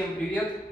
Всем привет!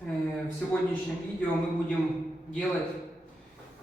Э, В сегодняшнем видео мы будем делать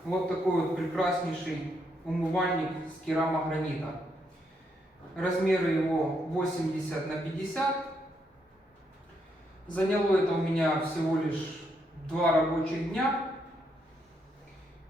вот такой вот прекраснейший умывальник с керамогранита. Размеры его 80 на 50. Заняло это у меня всего лишь два рабочих дня.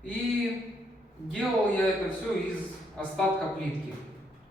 И делал я это все из остатка плитки.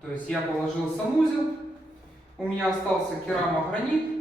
То есть я положил санузел, у меня остался керамогранит,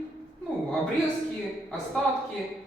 ну, обрезки, остатки.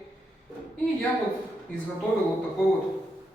И я вот изготовил вот такой вот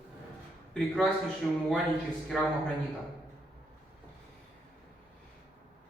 прекраснейший умывальничек с керамогранита.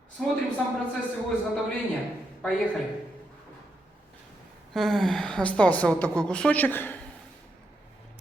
Смотрим сам процесс его изготовления. Поехали. Остался вот такой кусочек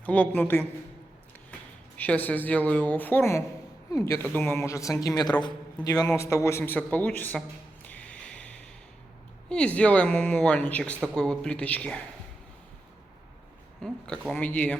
лопнутый. Сейчас я сделаю его форму. Ну, Где-то, думаю, может сантиметров 90-80 получится. И сделаем умывальничек с такой вот плиточки. Как вам идея?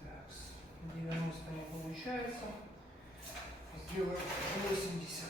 Так, с 90 не получается. Сделаем 80.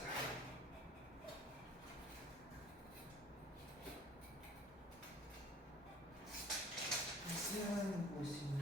Сделаем 80.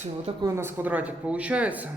Все, вот такой у нас квадратик получается.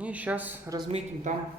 И сейчас разметим там.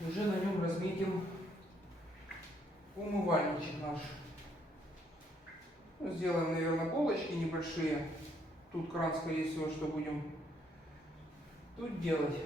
Уже на нем разметим умывальничек наш. Ну, Сделаем, наверное, полочки небольшие. Тут кран, скорее всего, что будем тут делать.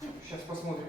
Ну, Сейчас посмотрим.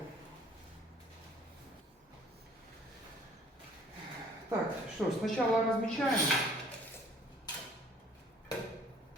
Так, что, сначала размечаем.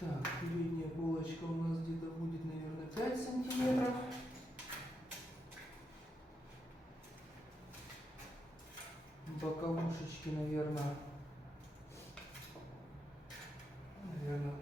Так, передняя полочка у нас где-то будет, наверное, 5 сантиметров. Боковушечки, наверное, наверное,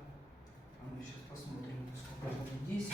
а мы сейчас посмотрим, сколько будет 10.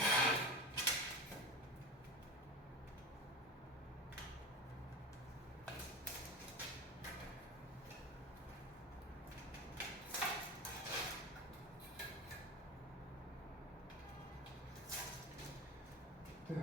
Так,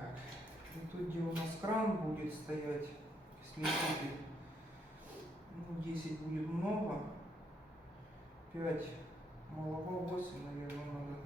и тут, где у нас кран будет стоять, если будет, ну, 10 будет много, 5 малого 8, наверное, надо.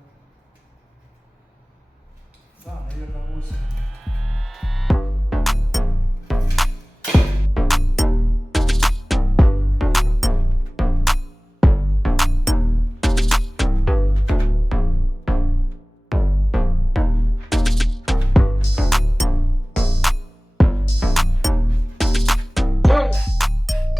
Да, наверное, 8.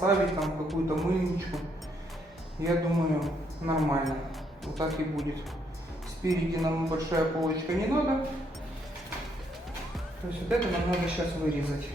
Поставить, там какую-то мыльничку. Я думаю, нормально. Вот так и будет. Спереди нам большая полочка не надо. То есть вот это нам надо сейчас вырезать.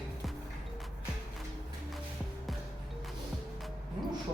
Ну что,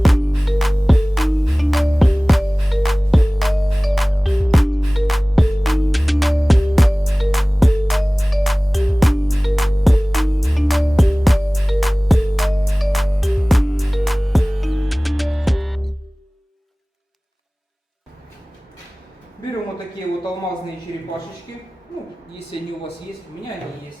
черепашечки. Ну, если они у вас есть, у меня они есть.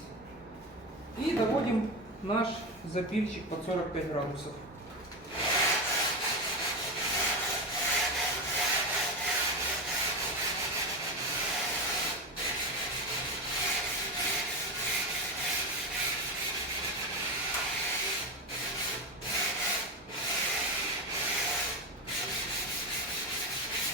И доводим наш запильчик под 45 градусов.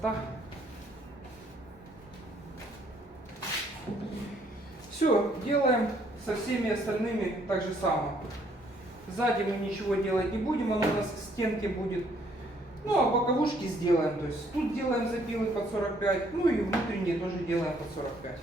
Красота. Все, делаем со всеми остальными так же самое. Сзади мы ничего делать не будем, оно у нас к стенке будет. Ну, а боковушки сделаем, то есть тут делаем запилы под 45, ну и внутренние тоже делаем под 45.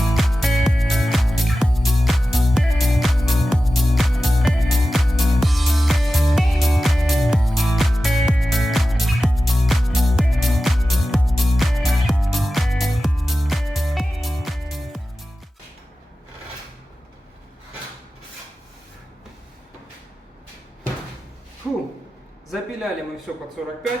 Все под 45.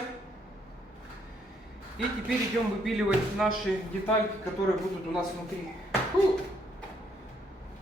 И теперь идем выпиливать наши детальки, которые будут у нас внутри. Фу.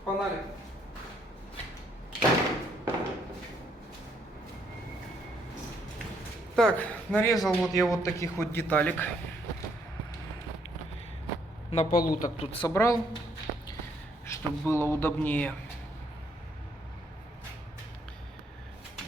Погнали. Так, нарезал вот я вот таких вот деталек. На полу так тут собрал, чтобы было удобнее.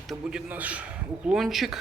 Это будет наш уклончик.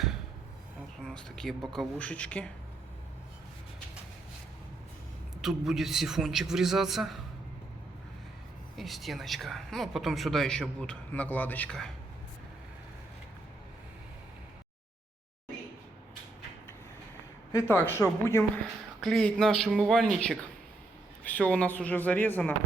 Нас такие боковушечки. Тут будет сифончик врезаться. И стеночка. Ну, потом сюда еще будет накладочка. Итак, что, будем клеить наш умывальничек. Все у нас уже зарезано.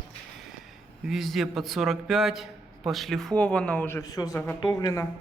Везде под 45. Пошлифовано, уже все заготовлено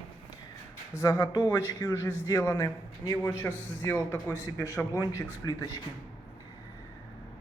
заготовочки уже сделаны. И вот сейчас сделал такой себе шаблончик с плиточки,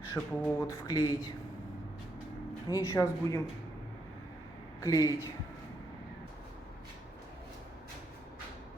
чтобы его вот вклеить. И сейчас будем клеить.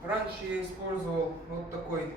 Раньше я использовал вот такой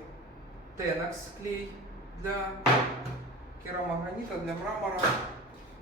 Tenax клей для керамогранита, для мрамора.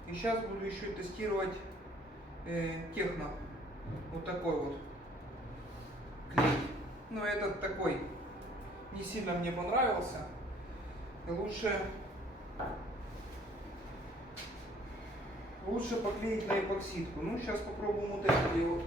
И сейчас буду еще тестировать э, техно. Вот такой вот. Но этот такой не сильно мне понравился. И лучше лучше поклеить на эпоксидку. Ну, сейчас попробуем вот это дело.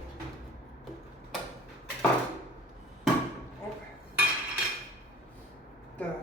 Оп. Так,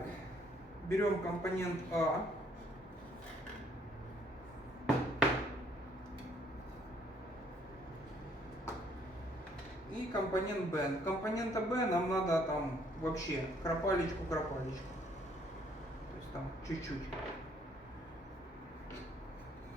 берем компонент А. и компонент Б. Компонента Б нам надо там вообще кропалечку, кропалечку. То есть там чуть-чуть.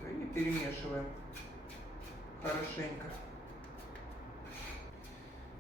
И перемешиваем хорошенько.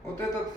Вот этот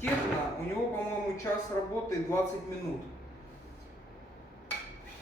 техно, у него, по-моему, час работы 20 минут.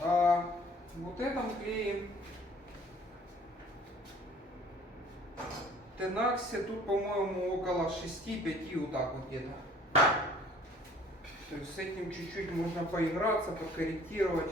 А вот этом клеем Тенаксе тут, по-моему, около 6-5 вот так вот где-то. То есть с этим чуть-чуть можно поиграться, покорректировать.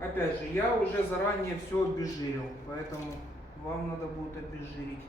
Опять же, я уже заранее все обезжирил, поэтому вам надо будет обезжирить.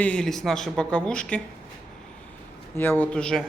Так, вклеились наши боковушки. Я вот уже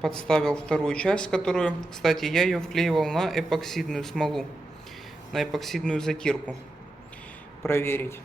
подставил вторую часть, которую, кстати, я ее вклеивал на эпоксидную смолу, на эпоксидную затирку. Проверить.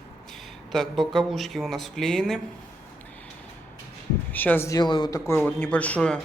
Так, боковушки у нас вклеены. Сейчас сделаю вот такое вот небольшое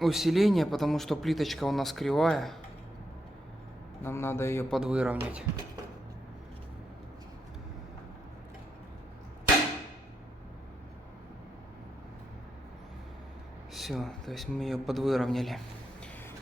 усиление, потому что плиточка у нас кривая. Нам надо ее подвыровнять. Все, то есть мы ее подвыровняли.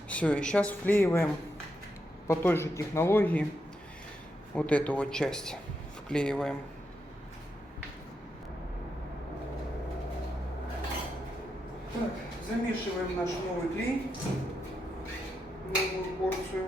Все, и сейчас вклеиваем по той же технологии вот эту вот часть вклеиваем. Так, замешиваем наш новый клей, новую порцию.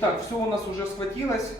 Итак, все у нас уже схватилось.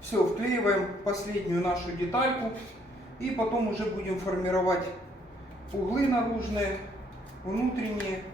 Все, вклеиваем последнюю нашу детальку. И потом уже будем формировать углы наружные, внутренние.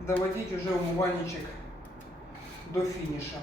Доводить уже умывальничек до финиша.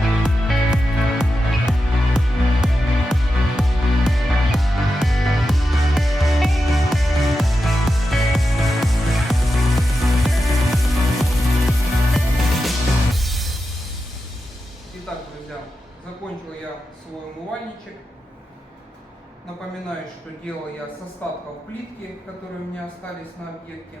Остались на объекте.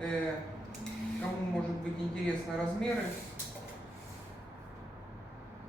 Э, кому может быть интересны размеры.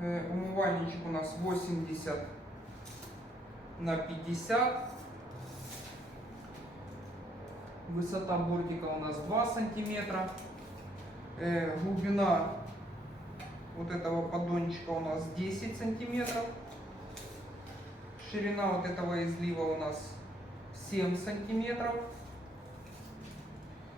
Э, умывальничек у нас 80 на 50. Высота бортика у нас 2 сантиметра. Э, глубина вот этого поддончика у нас 10 сантиметров. Ширина вот этого излива у нас 7 сантиметров.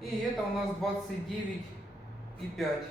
И это у нас 29 и 5.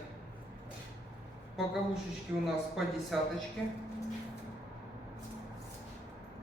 Боковушечки у нас по десяточке.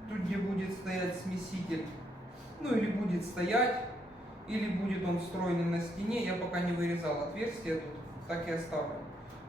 Тут где будет стоять смеситель, ну или будет стоять, или будет он встроенный на стене, я пока не вырезал отверстие тут, так и оставлю.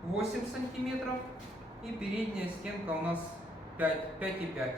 8 сантиметров и передняя стенка у нас 5, 5,5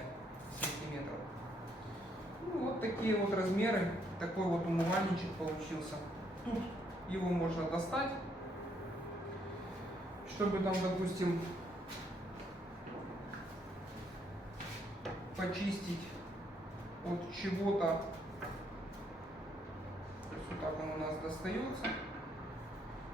сантиметров. Ну, вот такие вот размеры, такой вот умывальничек получился. Тут его можно достать, чтобы там, допустим, почистить от чего-то. Вот так он у нас достается.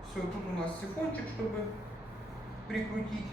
Все, тут у нас сифончик, чтобы прикрутить.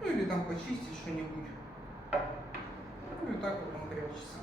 Ну или там почистить что-нибудь. Ну и так вот он прячется.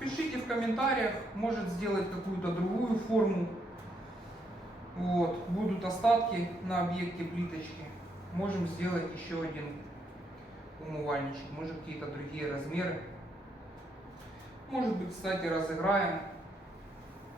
Пишите в комментариях, может сделать какую-то другую форму. Вот, будут остатки на объекте плиточки. Можем сделать еще один умывальничек, может какие-то другие размеры. Может быть, кстати, разыграем.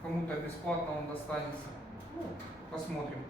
Кому-то бесплатно он достанется. Ну, посмотрим.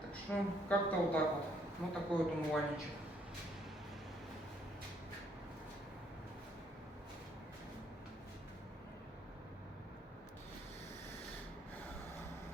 Так что как-то вот так вот. Вот такой вот умывальничек.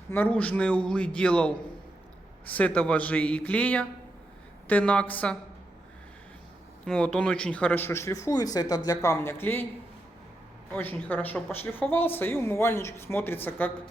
Наружные углы делал с этого же и клея Тенакса. Вот, он очень хорошо шлифуется, это для камня клей. Очень хорошо пошлифовался и умывальничек смотрится как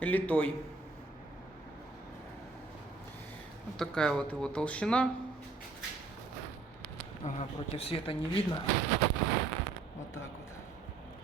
литой. Вот такая вот его толщина. Ага, против света не видно. Вот так вот.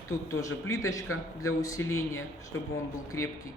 Тут тоже плиточка для усиления, чтобы он был крепкий.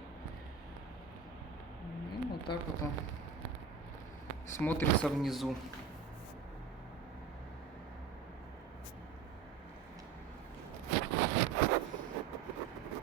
Вот так вот он смотрится внизу.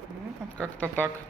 Ну, как-то так.